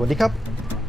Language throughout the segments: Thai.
วัสดีครับ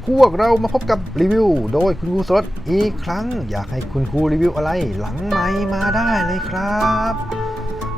พวกเรามาพบกับรีวิว โดยคุณครูสรสอีกครั้ง อยากให้คุณครูรีวิวอะไรหลังไมค์มาได้เลยครับ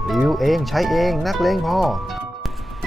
รีวิวเองใช้เองนักเลงพอ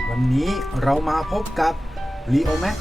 วันนี้เรามาพบกับ r e o Max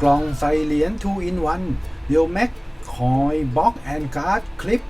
กล่องใส่เหรียญ2 in 1 r e o Max คอยบ็อกแอนการ์ดคลิป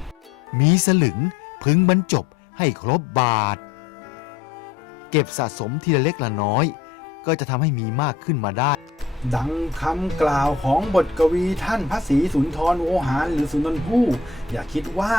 มีสลึงพึงบรรจบให้ครบบาท เก็บสะสมทีละเล็กละน้อย ก็จะทำให้มีมากขึ้นมาได้ ดังคำกล่าวของบทกวีท่านพระศรีสุนทรโวหารหรือสุนทรภู่อย่าคิดว่า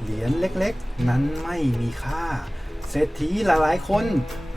เหรียญเล็กๆ นั้นไม่มีค่า เศรษฐีหลายๆคน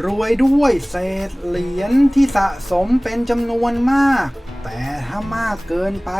รวยด้วยเศษเหรียญที่สะสมเป็นจำนวนมาก แต่ถ้ามากเกินไป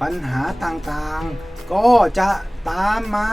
ปัญหาต่างๆ ก็จะตามมา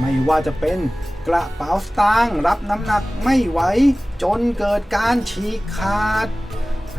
ไม่ว่าจะเป็นกระเป๋าสตางค์รับน้ำหนักไม่ไหวจนเกิดการฉีกขาด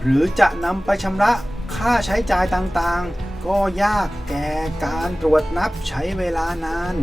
หรือจะนำไปชำระค่าใช้จ่ายต่างๆ ก็ยากแก่การตรวจนับใช้เวลานาน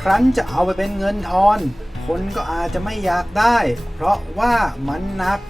ครั้นจะเอาไปเป็นเงินทอน คนก็อาจจะไม่อยากได้ เพราะว่ามันหนัก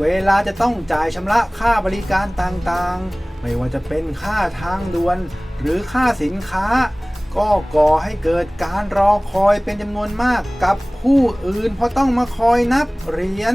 เวลาจะต้องจ่ายชำระค่าบริการต่างๆ ไม่ว่าจะเป็นค่าทางด่วน หรือค่าสินค้า ก็ก่อให้เกิดการรอคอยเป็นจำนวนมากกับผู้อื่น เพราะต้องมาคอยนับเหรียญ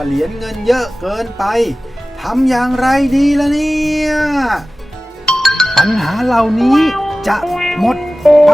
ถ้าเหรียญเงินเยอะเกินไปทำอย่างไรดีล่ะเนี่ย ปัญหาเหล่านี้จะหมดไป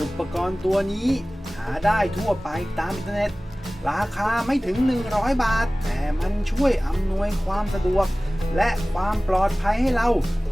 อุปกรณ์ตัวนี้หาได้ทั่วไปตามอินเทอร์เน็ต ราคาไม่ถึง 100 บาท แต่มันช่วยอำนวยความสะดวก และความปลอดภัยให้เรา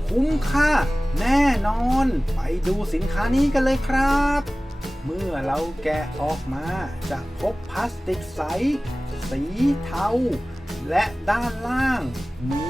คุ้มค่าแน่นอน ไปดูสินค้านี้กันเลยครับ เมื่อเราแกะออกมาจะพบพลาสติกใส สีเทา และด้านล่าง มี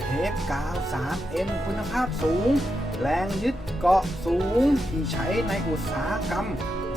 เทปกาว 3M คุณภาพสูง แรงยึดเกาะสูง ที่ใช้ในอุตสาหกรรม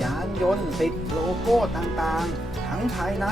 ยานยนต์ติดโลโก้ต่างๆ ทั้งภายใน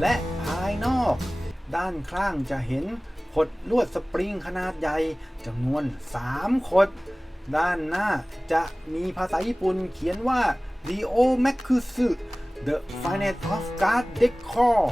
และภายนอก ด้านข้างจะเห็นขดลวดสปริงขนาดใหญ่จำนวน 3 ขด ด้านหน้าจะมีภาษาญี่ปุ่นเขียนว่า Rio Makusu The Finest of Guard Decor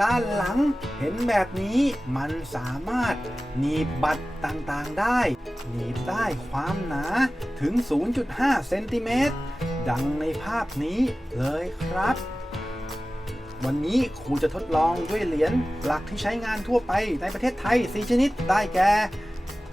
ด้านหลังเห็นแบบนี้มันสามารถหนีบบัตรต่างๆได้ หนีบได้ความหนาถึง 0.5 เซนติเมตร ดังในภาพนี้เลยครับ วันนี้ครูจะทดลองด้วยเหรียญหลักที่ใช้งานทั่วไปในประเทศไทย 4 ชนิดได้แก่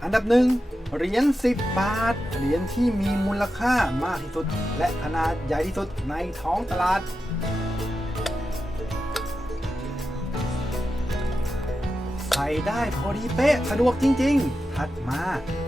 อันดับหนึ่งเหรียญ10 บาท เหรียญที่มีมูลค่ามากที่สุด และขนาดใหญ่ที่สุดในท้องตลาด ใส่ได้พอดีเป๊ะสะดวกจริง ๆ ถัดมา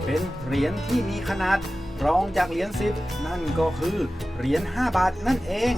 เป็นเหรียญที่มีขนาดรองจากเหรียญ10 นั่นก็คือเหรียญ5บาทนั่นเอง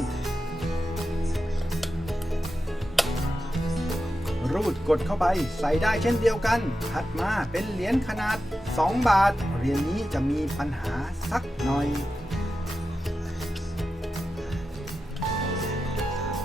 รูดกดเข้าไปใส่ได้เช่นเดียวกัน ถัดมาเป็นเหรียญขนาด 2 บาท เหรียญนี้จะมีปัญหาสักหน่อย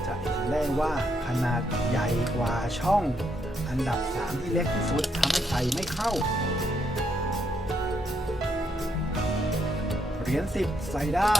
จะเห็นได้ว่าขนาดใหญ่กว่าช่อง อันดับ 3 ที่เล็กที่สุดทำให้ใส่ไม่เข้า เหรียญ10 ใส่ได้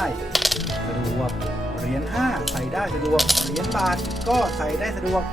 สะดวก เหรียญ5ใส่ได้สะดวก เหรียญบาทก็ใส่ได้สะดวก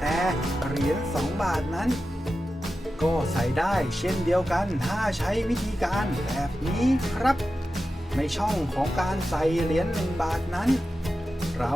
แต่เหรียญ2บาทนั้น ก็ใส่ได้เช่นเดียวกัน ถ้าใช้วิธีการแบบนี้ครับ ในช่องของการใส่เหรียญ1บาทนั้น เรา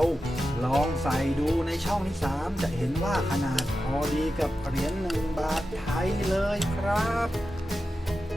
ลองใส่ดูในช่องที่ 3 จะเห็นว่าขนาดพอดีกับเหรียญ1บาทไทยเลยครับ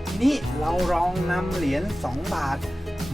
ทีนี้เราลองนำเหรียญ2บาท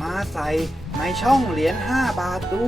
มาใส่ในช่องเหรียญ5บาทดู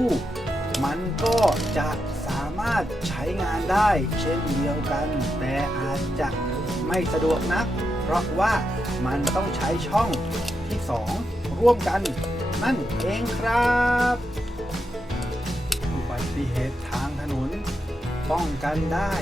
มันก็จะามารถใช้งานได้เช่นเดียวกัน แต่อาจจะไม่สะดวกนัก เพราะว่ามันต้องใช้ช่องที่ 2 ร่วมกันนั่นเองครับอุบัติเหตุทางถนน ป้องกันได้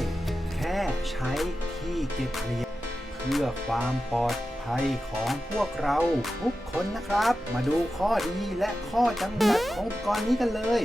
แค่ใช้ที่เก็บเหรียญเพื่อความปลอดภัยของพวกเราทุกคนนะครับ มาดูข้อดีและข้อจำกัดของอุปกรณ์นี้กันเลย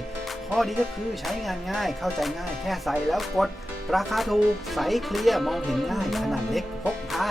ข้อดีก็คือใช้งานง่ายเข้าใจง่าย แค่ใส่แล้วกด ราคาถูกใสเคลียร์มองเห็นง่าย ขนาดเล็กพกพา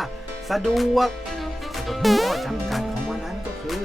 สะดวกส่วนข้อจำกัดของมันนั้นก็คือ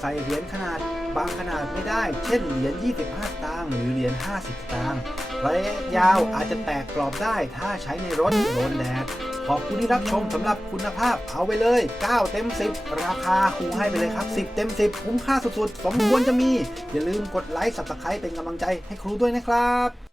ใส่เหรียญขนาดบางขนาดไม่ได้ เช่นเหรียญ 25 สตางค์หรือเหรียญ 50 สตางค์ระยะยาวอาจจะแตกกรอบได้ถ้าใช้ในรถโดนแดด ขอบคุณที่รับชมสำหรับคุณภาพเอาไปเลย 9 เต็ม 10 ราคาครูให้ไปเลยครับ 10 เต็ม 10 คุ้มค่าสุดๆ สมควรจะมี อย่าลืมกดไลค์ subscribe เป็นกำลังใจให้ครูด้วยนะครับ